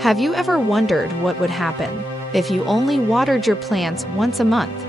Have you ever wondered what would happen if you only watered your plants once a month?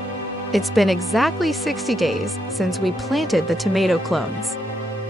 It's been exactly 60 days since we planted the tomato clones,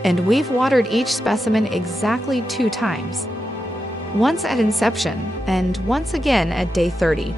and we've watered each specimen exactly two times. Once at inception, and once again at day 30.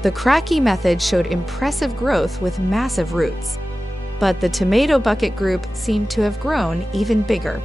The Kratky method showed impressive growth with massive roots, but the tomato bucket group seemed to have grown even bigger.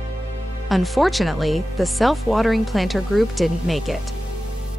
Unfortunately, the self-watering planter group didn't make it.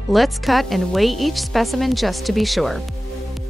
Let's cut and weigh each specimen just to be sure.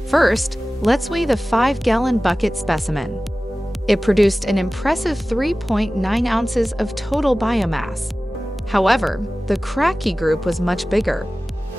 First, let's weigh the 5-gallon bucket specimen. It produced an impressive 3.9 ounces of total biomass. However, the Kratky group was much bigger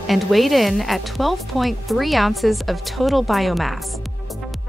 and weighed in at 12.3 ounces of total biomass.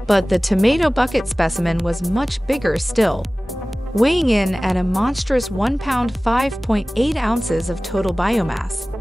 But the tomato bucket specimen was much bigger still, weighing in at a monstrous 1 pound 5.8 ounces of total biomass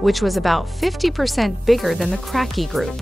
which was about 50% bigger than the Kratky group.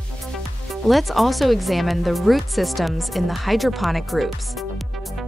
Let's also examine the root systems in the hydroponic groups.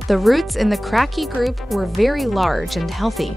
The roots in the Kratky group were very large and healthy,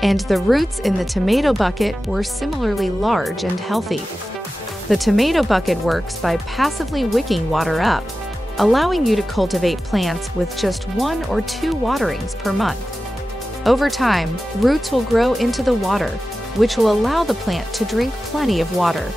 and the roots in the tomato bucket were similarly large and healthy. The tomato bucket works by passively wicking water up, allowing you to cultivate plants with just one or two waterings per month. Over time, roots will grow into the water, which will allow the plant to drink plenty of water.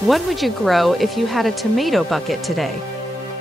What would you grow if you had a tomato bucket today?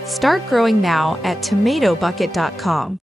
Start growing now at tomatobucket.com.